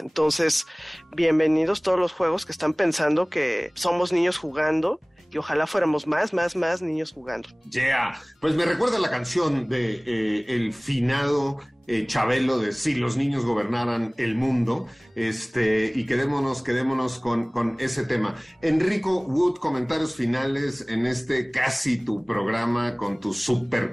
Entonces, bienvenidos todos los juegos que están pensando que somos niños jugando y ojalá fuéramos más, más, más niños jugando. Yeah, pues me recuerda la canción de eh, El finado eh, Chabelo de si los niños gobernaran el mundo, este, y quedémonos, quedémonos con, con ese tema. Enrico Wood, comentarios finales en este casi tu programa con tu super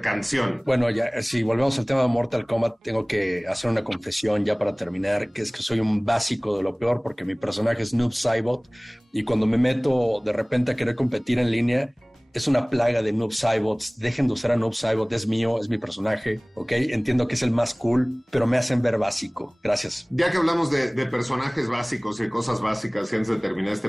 canción. Bueno, ya, si volvemos al tema de Mortal Kombat, tengo que hacer una confesión ya para terminar, que es que soy un básico de lo peor, porque mi personaje es Noob Saibot, y cuando me meto de repente a querer competir en línea, es una plaga de Noob Cybots. Dejen de usar a Noob Cybot, es mío, es mi personaje, ¿ok? Entiendo que es el más cool, pero me hacen ver básico. Gracias. Ya que hablamos de, personajes básicos y cosas básicas, antes de terminar este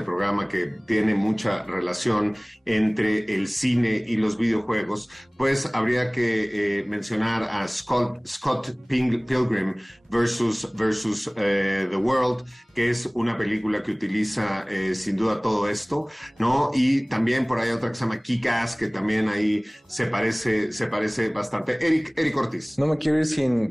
programa que tiene mucha relación entre el cine y los videojuegos, pues habría que eh, mencionar a Scott Pilgrim versus, versus eh, The World, que es una película que utiliza eh, sin duda todo esto, ¿no? Y también por ahí otra que se llama Kikas, que también ahí se parece, se parece bastante. Eric, Eric Ortiz. No me quiero ir sin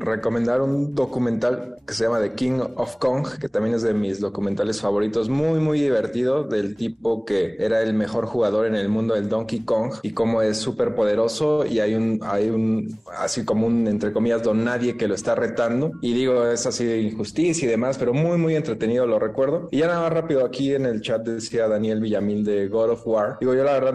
recomendar un documental que se llama The King of Kong, que también es de mis documentales favoritos, muy, muy divertido, del tipo que era el mejor jugador en el mundo del Donkey Kong y cómo es súper poderoso y hay un, hay un, así como un, entre comillas, don nadie que lo está retando. Y digo, es así de injusticia y demás, pero muy, muy entretenido lo recuerdo. Y ya nada más rápido, aquí en el chat decía Daniel Villamil de God of War. Digo, yo la verdad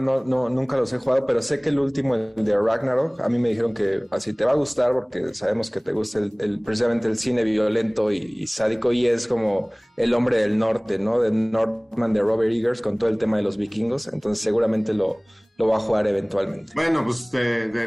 no, nunca los he jugado, pero sé que el último, el de Ragnarok, a mí me dijeron que así te va a gustar porque sabemos que te gusta el, precisamente el cine violento y, sádico y es como el hombre del norte, ¿no? De Northman de Robert Eggers con todo el tema de los vikingos. Entonces seguramente lo, lo va a jugar eventualmente. Bueno, pues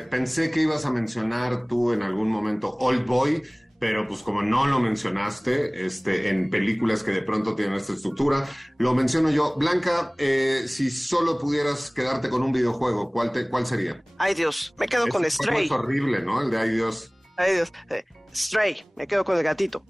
pensé que ibas a mencionar tú en algún momento Old Boy pero pues como no lo mencionaste este, en películas que de pronto tienen esta estructura, lo menciono yo. Blanca, eh, si solo pudieras quedarte con un videojuego, ¿cuál, te, cuál sería? Ay Dios, me quedo con Stray. Es horrible, ¿no? El de Ay Dios. Ay Dios. Eh, Stray, me quedo con el gatito.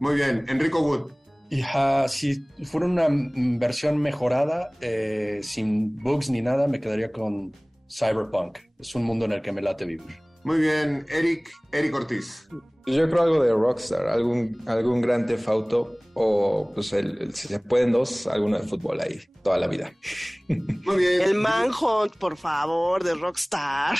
Muy bien, Enrico Wood. Y si fuera una versión mejorada, eh, sin bugs ni nada, me quedaría con Cyberpunk. Es un mundo en el que me late vivir. Muy bien, Eric, Eric Ortiz. Yo creo algo de Rockstar, algún, algún gran Auto o pues el, si se pueden dos, alguno de fútbol ahí, toda la vida. Muy bien. El Manhunt, por favor, de Rockstar.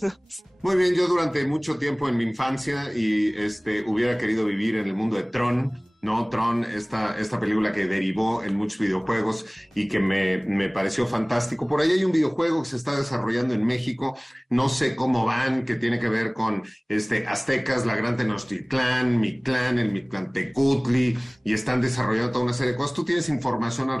Muy bien, yo durante mucho tiempo en mi infancia y este hubiera querido vivir en el mundo de Tron ¿no? Tron, esta, esta película que derivó en muchos videojuegos y que me, me, pareció fantástico. Por ahí hay un videojuego que se está desarrollando en México, no sé cómo van, que tiene que ver con este, aztecas, la Gran Tenochtitlán, Mictlán, el Mictlantecutli, y están desarrollando toda una serie de cosas. ¿Tú tienes información al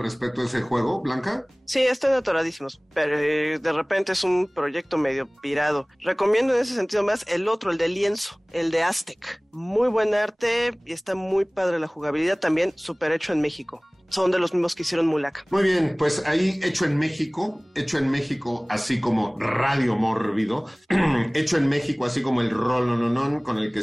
respecto de ese juego, Blanca? Sí, están atoradísimos, pero eh, de repente es un proyecto medio pirado. Recomiendo en ese sentido más el otro, el de lienzo, el de Aztec. Muy buen arte y está muy padre la jugabilidad también, súper hecho en México son de los mismos que hicieron Mulak. Muy bien, pues ahí hecho en México, hecho en México, así como Radio Mórbido, hecho en México, así como el Rolononon, con el que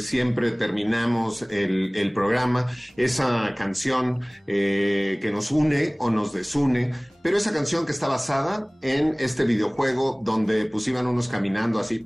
siempre terminamos el, el programa, esa canción eh, que nos une o nos desune, pero esa canción que está basada en este videojuego donde pues iban unos caminando así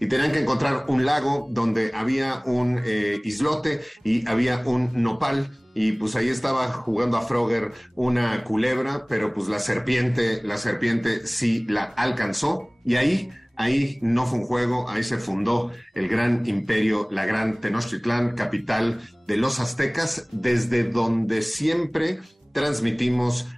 y tenían que encontrar un lago donde había un eh, islote y había un nopal. Y pues ahí estaba jugando a Frogger una culebra, pero pues la serpiente, la serpiente sí la alcanzó. Y ahí Ahí no fue un juego, ahí se fundó el gran imperio, la gran Tenochtitlán, capital de los aztecas, desde donde siempre transmitimos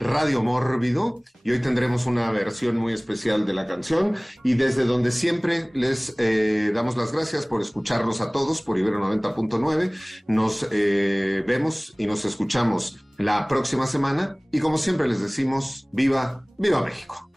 Radio Mórbido y hoy tendremos una versión muy especial de la canción y desde donde siempre les eh, damos las gracias por escucharnos a todos por Ibero 90.9. Nos eh, vemos y nos escuchamos la próxima semana y como siempre les decimos, viva, viva México.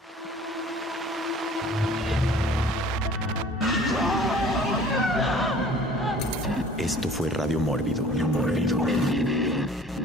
Esto fue Radio Mórbido. Mórbido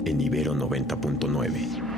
en Ibero 90.9.